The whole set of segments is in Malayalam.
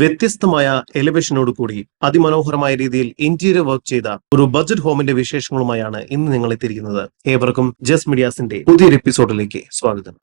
വ്യത്യസ്തമായ എലിവേഷനോട് കൂടി അതിമനോഹരമായ രീതിയിൽ ഇന്റീരിയർ വർക്ക് ചെയ്ത ഒരു ബജറ്റ് ഹോമിന്റെ വിശേഷങ്ങളുമായാണ് ഇന്ന് നിങ്ങൾ എത്തിയിരിക്കുന്നത് ഏവർക്കും ജസ് മീഡിയാസിന്റെ പുതിയൊരു എപ്പിസോഡിലേക്ക് സ്വാഗതം.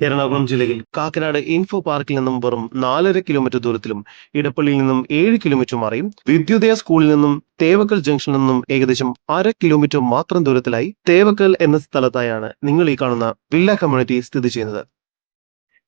എറണാകുളം ജില്ലയിൽ കാക്കനാട് ഇൻഫോ പാർക്കിൽ നിന്നും വെറും നാലര കിലോമീറ്റർ ദൂരത്തിലും ഇടപ്പള്ളിയിൽ നിന്നും ഏഴ് കിലോമീറ്റർ മാറിയും വിദ്യുദയ സ്കൂളിൽ നിന്നും തേവക്കൽ ജംഗ്ഷനിൽ നിന്നും ഏകദേശം അര കിലോമീറ്റർ മാത്രം ദൂരത്തിലായി തേവക്കൽ എന്ന സ്ഥലത്തായാണ് നിങ്ങൾ ഈ കാണുന്ന വില്ല കമ്മ്യൂണിറ്റി സ്ഥിതി ചെയ്യുന്നത്.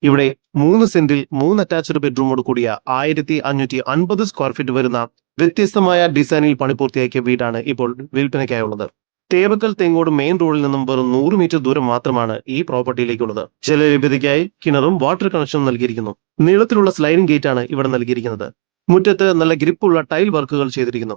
ഇവിടെ മൂന്ന് സെന്റിൽ മൂന്ന് അറ്റാച്ച്ഡ് ബെഡ്റൂമോട് കൂടിയ ആയിരത്തി അഞ്ഞൂറ്റി അൻപത് സ്ക്വയർ ഫീറ്റ് വരുന്ന വ്യത്യസ്തമായ ഡിസൈനിൽ പണി പൂർത്തിയാക്കിയ വീടാണ് ഇപ്പോൾ വിൽപ്പനയ്ക്കായുള്ളത്. തേവക്കൽ തെങ്ങോട് മെയിൻ റോഡിൽ നിന്നും വെറും നൂറ് മീറ്റർ ദൂരം മാത്രമാണ് ഈ പ്രോപ്പർട്ടിയിലേക്കുള്ളത് ജലലഭ്യതയ്ക്കായി കിണറും വാട്ടർ കണക്ഷനും നൽകിയിരിക്കുന്നു. നീളത്തിലുള്ള സ്ലൈഡിംഗ് ഗേറ്റ് ആണ് ഇവിടെ നൽകിയിരിക്കുന്നത്. മുറ്റത്ത് നല്ല ഗ്രിപ്പുള്ള ടൈൽ വർക്കുകൾ ചെയ്തിരിക്കുന്നു.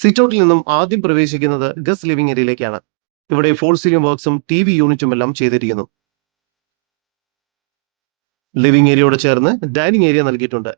സിറ്റൗട്ടിൽ നിന്നും ആദ്യം പ്രവേശിക്കുന്നത് ഗസ് ലിവിംഗ് ഏരിയയിലേക്കാണ് ഇവിടെ ഫോൾ സീലിംഗ് വർക്ക്സും ടി വി യൂണിറ്റും എല്ലാം ചെയ്തിരിക്കുന്നു. ലിവിംഗ് ഏരിയയോട് ചേർന്ന് ഡൈനിങ് ഏരിയ നൽകിയിട്ടുണ്ട്.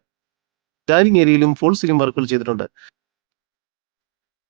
ഡൈനിങ് ഏരിയയിലും ഫോൾ സീലിംഗ് വർക്കുകൾ ചെയ്തിട്ടുണ്ട്.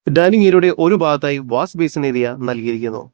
ഡൈനിങ് ഏരിയയുടെ ഒരു ഭാഗത്തായി വാഷ് ബേസിൻ ഏരിയ നൽകിയിരിക്കുന്നു.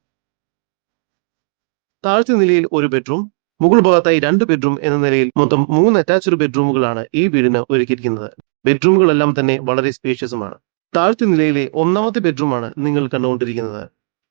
താഴത്തെ നിലയിൽ ഒരു ബെഡ്റൂം മുകൾ ഭാഗത്തായി രണ്ട് ബെഡ്റൂം എന്ന നിലയിൽ മൊത്തം മൂന്ന് അറ്റാച്ച്ഡ് ബെഡ്റൂമുകളാണ് ഈ വീടിന് ഒരുക്കിയിരിക്കുന്നത്. ബെഡ്റൂമുകളെല്ലാം തന്നെ വളരെ സ്പേഷ്യസുമാണ് താഴത്തെ നിലയിലെ ഒന്നാമത്തെ ബെഡ്റൂമാണ് നിങ്ങൾ കണ്ടുകൊണ്ടിരിക്കുന്നത്.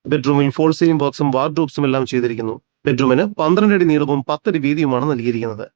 ബെഡ്റൂമിൽ ഫോൾ സീലിംഗ് ബോക്സും വാർഡ്രോബ്സും എല്ലാം ചെയ്തിരിക്കുന്നു. ബെഡ്റൂമിന് പന്ത്രണ്ട് അടി നീളവും പത്തടി വീതിയുമാണ് നൽകിയിരിക്കുന്നത്.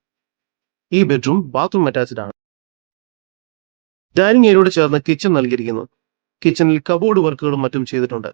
ഈ ബെഡ്റൂം ബാത്റൂം അറ്റാച്ച്ഡ് ആണ്. ഡൈനിങ് ഏരിയയോട് ചേർന്ന് കിച്ചൺ നൽകിയിരിക്കുന്നു. കിച്ചണിൽ കബോർഡ് വർക്കുകളും മറ്റും ചെയ്തിട്ടുണ്ട്.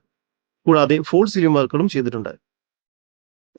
കൂടാതെ ഫോൾ സീലിംഗ് വർക്കുകളും ചെയ്തിട്ടുണ്ട്.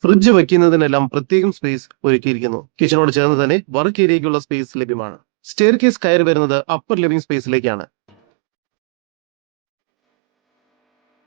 ഫ്രിഡ്ജ് വയ്ക്കുന്നതിനെല്ലാം പ്രത്യേകം സ്പേസ് ഒരുക്കിയിരിക്കുന്നു. കിച്ചണോട് ചേർന്ന് തന്നെ വർക്ക് ഏരിയയ്ക്കുള്ള സ്പേസ് ലഭ്യമാണ്. സ്റ്റെയർ കേസ് കയറി വരുന്നത് അപ്പർ ലിവിംഗ് സ്പേസിലേക്കാണ്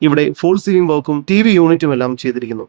ഇവിടെ ഫോൾ സീലിംഗ് വർക്കും ടി വി യൂണിറ്റും എല്ലാം ചെയ്തിരിക്കുന്നു.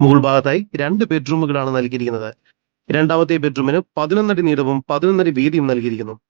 മുകൾ ഭാഗത്തായി രണ്ട് ബെഡ്റൂമുകളാണ് നൽകിയിരിക്കുന്നത്. രണ്ടാമത്തെ ബെഡ്റൂമിന് പതിനൊന്നടി നീളവും പതിനൊന്നടി വീതിയും നൽകിയിരിക്കുന്നു.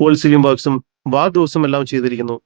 ഫോൾ സീലിംഗ് വർക്ക്സും വാർഡ്രോസും എല്ലാം ചെയ്തിരിക്കുന്നു.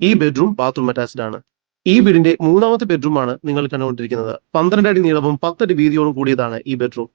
ഈ ബെഡ്റൂം ബാത്റൂം അറ്റാച്ച്ഡ് ആണ്. ഈ വീടിന്റെ മൂന്നാമത്തെ ബെഡ്റൂം ആണ് നിങ്ങൾ കണ്ടുകൊണ്ടിരിക്കുന്നത്. പന്ത്രണ്ട് അടി നീളവും പത്തടി വീതിയോടും കൂടിയതാണ് ഈ ബെഡ്റൂം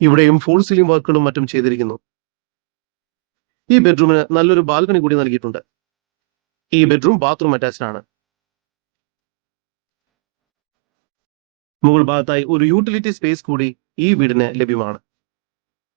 ഇവിടെയും ഫുൾ സീലിംഗ് വർക്കുകളും മറ്റും ചെയ്തിരിക്കുന്നു. ഈ ബെഡ്റൂമിന് നല്ലൊരു ബാൽക്കണി കൂടി നൽകിയിട്ടുണ്ട്. ഈ ബെഡ്റൂം ബാത്റൂം അറ്റാച്ച്ഡ് ആണ്. മുകൾ ഭാഗത്തായി ഒരു യൂട്ടിലിറ്റി സ്പേസ് കൂടി ഈ വീടിന് ലഭ്യമാണ്.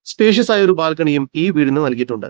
സ്പേഷ്യസ് ആയ ഒരു ബാൽക്കണിയും ഈ വീടിന് നൽകിയിട്ടുണ്ട്.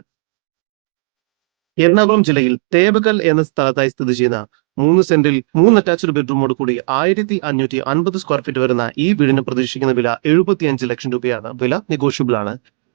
എറണാകുളം ജില്ലയിൽ തേബക്കൽ എന്ന സ്ഥലത്തായി സ്ഥിതി ചെയ്യുന്ന മൂന്ന് സെന്റിൽ മൂന്ന് അറ്റാച്ച്ഡ് ബെഡ്റൂമോട് കൂടി ആയിരത്തി അഞ്ഞൂറ്റി അൻപത് സ്ക്വയർ ഫീറ്റ് വരുന്ന ഈ വീടിന് പ്രതീക്ഷിക്കുന്ന വില എഴുപത്തിയഞ്ച് ലക്ഷം രൂപയാണ്. വില നെഗോഷ്യബിൾ ആണ്.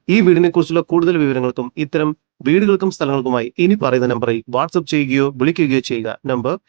ഈ വീടിനെ കുറിച്ചുള്ള കൂടുതൽ വിവരങ്ങൾക്കും ഇത്തരം വീടുകൾക്കും സ്ഥലങ്ങൾക്കുമായി ഇനി പറയുന്ന നമ്പറിൽ വാട്സപ്പ് ചെയ്യുകയോ വിളിക്കുകയോ ചെയ്യുക. Number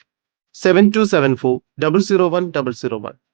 seven two seven four double zero one double zero one